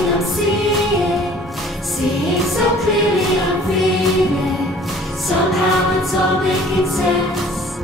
I'm seeing, seeing so clearly I'm feeling. Somehow it's all making sense.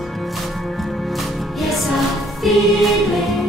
Yes, I feel it.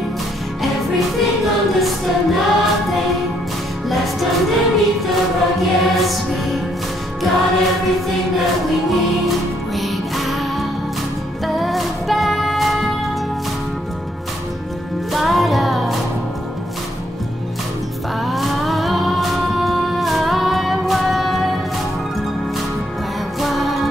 Everything understood, nothing left underneath the rug. Yes, we got everything that we need.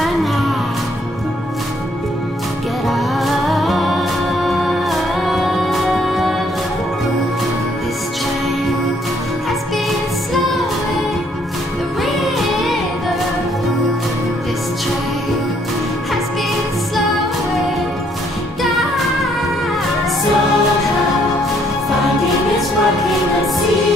I know.